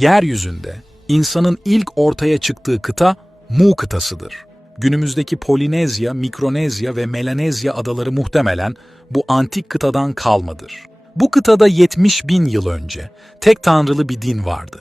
Yeryüzünde insanın ilk ortaya çıktığı kıta Mu kıtasıdır. Günümüzdeki Polinezya, Mikronezya ve Melanezya adaları muhtemelen bu antik kıtadan kalmadır. Bu kıtada 70 bin yıl önce tek tanrılı bir din vardı.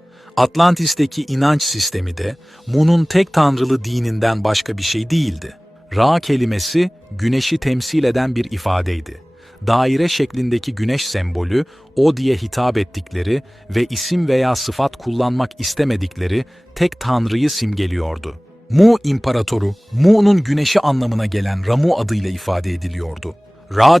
Atlantis'teki inanç sistemi de Mu'nun tek tanrılı dininden başka bir şey değildi. Ra kelimesi güneşi temsil eden bir ifadeydi. Daire şeklindeki güneş sembolü o diye hitap ettikleri ve isim veya sıfat kullanmak istemedikleri tek tanrıyı simgeliyordu. Mu imparatoru, Mu'nun güneşi anlamına gelen Ramu adıyla ifade ediliyordu. Ra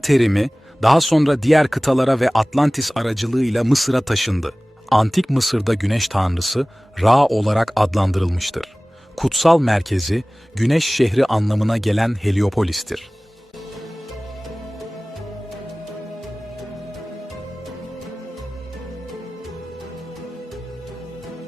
terimi daha sonra diğer kıtalara ve Atlantis aracılığıyla Mısır'a taşındı. Antik Mısır'da güneş tanrısı Ra olarak adlandırılmıştır. Kutsal merkezi güneş şehri anlamına gelen Heliopolis'tir.